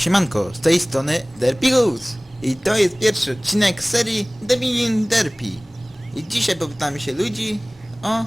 Siemanko, z tej strony Derpy Goose i to jest pierwszy odcinek serii The Million Derpy. I dzisiaj popytamy się ludzi o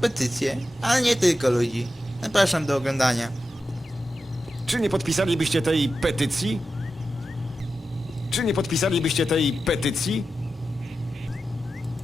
petycję, ale nie tylko ludzi. Zapraszam do oglądania. Czy nie podpisalibyście tej petycji? Czy nie podpisalibyście tej petycji?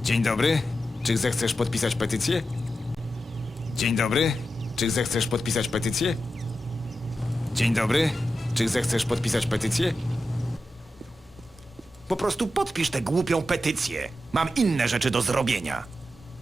Dzień dobry. Czy zechcesz podpisać petycję? Dzień dobry. Czy zechcesz podpisać petycję? Dzień dobry. Czy zechcesz podpisać petycję? Po prostu podpisz tę głupią petycję. Mam inne rzeczy do zrobienia.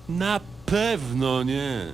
Na pewno nie.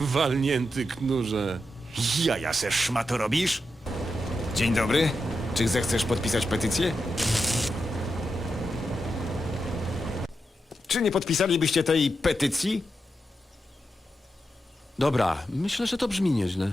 Walnięty knurze. Jaja se szmato robisz? Dzień dobry. Czy zechcesz podpisać petycję? Czy nie podpisalibyście tej petycji? Dobra, myślę, że to brzmi nieźle.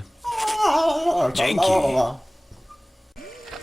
Dzięki.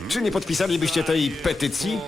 Czy nie podpisalibyście tej petycji?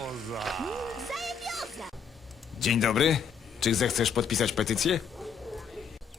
Dzień dobry. Czy zechcesz podpisać petycję?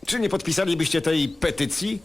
Czy nie podpisalibyście tej petycji?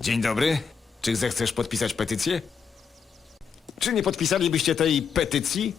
Dzień dobry. Czy zechcesz podpisać petycję? Czy nie podpisalibyście tej petycji?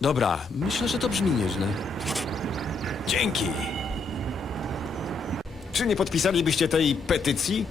Dobra, myślę, że to brzmi nieźle. Dzięki. Czy nie podpisalibyście tej petycji?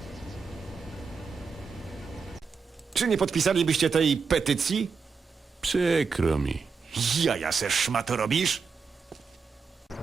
Czy nie podpisalibyście tej petycji? Przykro mi. Jaja se szmato robisz?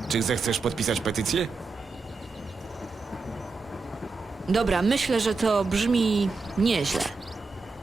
Czy zechcesz podpisać petycję? Dobra, myślę, że to brzmi nieźle.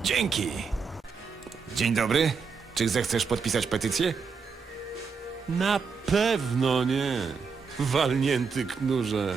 Dzięki. Dzień dobry. Czy zechcesz podpisać petycję? Na pewno nie. Walnięty knurze.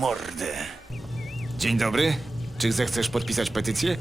Mordę. Dzień dobry. Czy zechcesz podpisać petycję?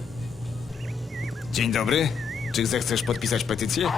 Dzień dobry. Czy zechcesz podpisać petycję?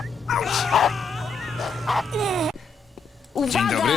Dzień dobry.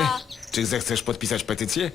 Czy zechcesz podpisać petycję?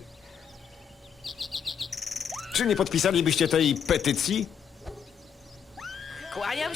Czy nie podpisalibyście tej petycji?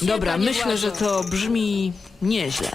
Dobra, myślę, że to brzmi nieźle.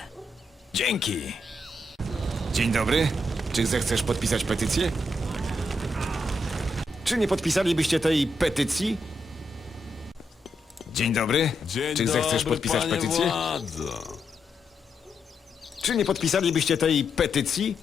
Dzięki. Dzień dobry. Czy zechcesz podpisać petycję? Czy nie podpisalibyście tej petycji? Dzień dobry. Dzień Czy zechcesz dobry, podpisać panie petycję? Władzo. Czy nie podpisalibyście tej petycji?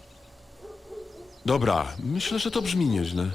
Dobra, myślę, że to brzmi nieźle.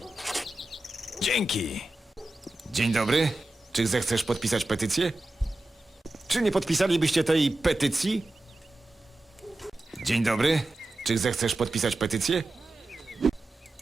Dzięki. Dzień dobry. Czy zechcesz podpisać petycję? Czy nie podpisalibyście tej petycji? Dzień dobry. Czy zechcesz podpisać petycję?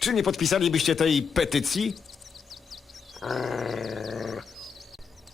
Czy nie podpisalibyście tej petycji?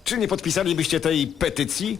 Czy nie podpisalibyście tej petycji?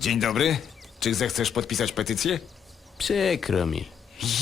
Dzień dobry. Czy zechcesz podpisać petycję? Przykro mi.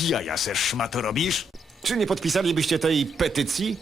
Jaja se szmato robisz? Czy nie podpisalibyście tej petycji?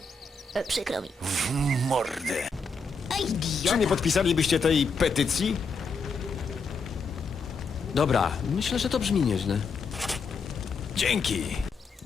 E, Przykro mi. Mordę. Czy nie podpisalibyście tej petycji? Dobra, myślę, że to brzmi nieźle. Dzięki.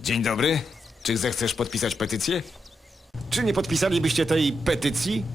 Dzień dobry. Czy zechcesz podpisać petycję? Czy nie podpisalibyście tej petycji?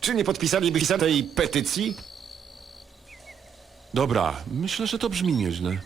Czy nie podpisalibyście tej petycji? Dobra, myślę, że to brzmi nieźle.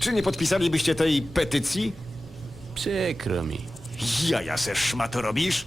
Czy nie podpisalibyście tej petycji? Przykro mi. Jaja se szmato robisz?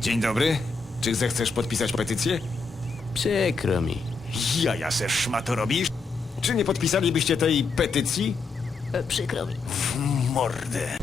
Dzień dobry. Czy zechcesz podpisać petycję? Przykro mi. Jaja se szmato robisz? Czy nie podpisalibyście tej petycji? E, Przykro mi. Mordę.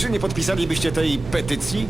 Czy nie podpisalibyście tej petycji?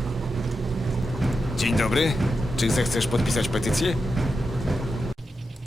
Dzień dobry. Czy zechcesz podpisać petycję?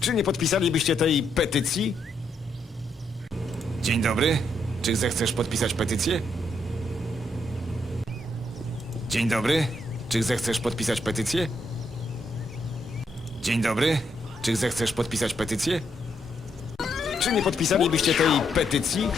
Czy nie podpisalibyście tej petycji? Dzień dobry. Czy zechcesz podpisać petycję? Dzień dobry. Czy zechcesz podpisać petycję? Dzień dobry. Czy zechcesz podpisać petycję? Czy nie podpisalibyście tej petycji?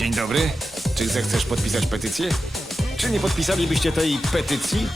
Dzień dobry. Czy zechcesz podpisać petycję? Czy nie podpisalibyście tej petycji?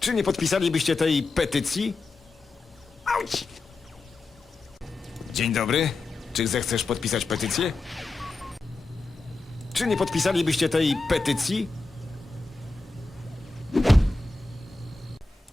Czy nie podpisalibyście tej petycji? Dzień dobry. Czy zechcesz podpisać petycję? Czy nie podpisalibyście tej petycji?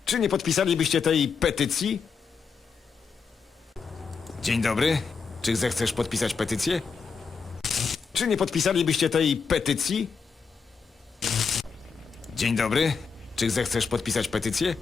Czy nie podpisalibyście tej petycji? Dzień dobry. Czy zechcesz podpisać petycję? Czy nie podpisalibyście tej petycji? Dzień dobry. Czy zechcesz podpisać petycję?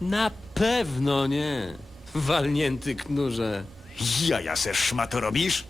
Na pewno nie. Walnięty knurze. Jaja se szmato robisz?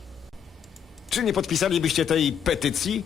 Czy nie podpisalibyście tej petycji?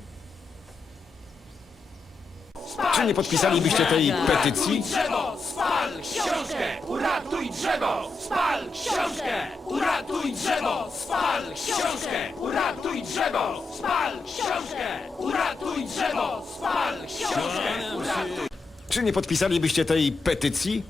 Czy nie podpisalibyście tej petycji? drzewo! Spal książkę! Uratuj drzewo! Spal książkę! Uratuj drzewo! Spal książkę! Uratuj drzewo! Spal książkę! Uratuj drzewo! Spal książkę! Uratuj Czy nie podpisalibyście tej petycji?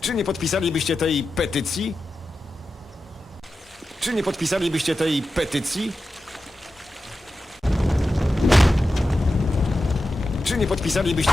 Czy nie podpisalibyście tej petycji? Czy nie podpisalibyście tej petycji? Czy nie podpisalibyście...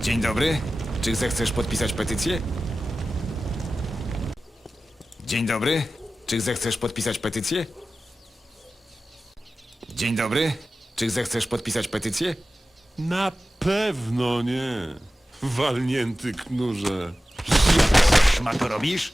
Dzień dobry. Czy zechcesz podpisać petycję? Dzień dobry. Czy zechcesz podpisać petycję? Dzień dobry. Czy zechcesz podpisać petycję? Na pewno nie. Walnięty knurze. Szmato robisz?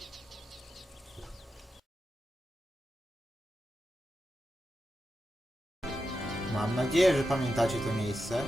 Mam nadzieję, że pamiętacie to miejsce.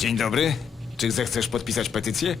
Dzień dobry. Czy zechcesz podpisać petycję?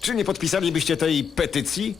Czy nie podpisalibyście tej petycji?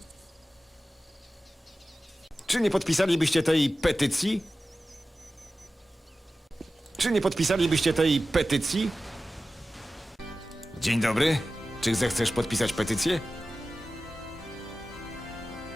Czy nie podpisalibyście tej petycji? Czy nie podpisalibyście tej petycji? Dzień dobry. Czy zechcesz podpisać petycję?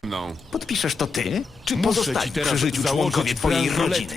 No. Podpiszesz to ty? Czy pozostali przy życiu członkowie twojej rodziny?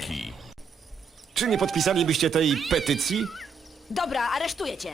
Czy nie podpisalibyście tej petycji? Dobra, aresztuję cię.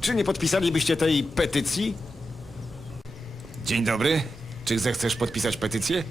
Czy nie podpisalibyście tej petycji? Dzień dobry. Czy zechcesz podpisać petycję?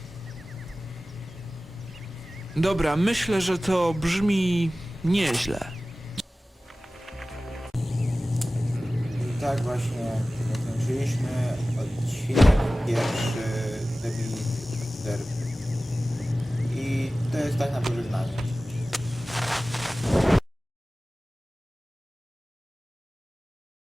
Dobra, myślę, że to brzmi nieźle. I tak właśnie zakończyliśmy odcinek pierwszy Debil Derby. I to jest tak na pożegnanie.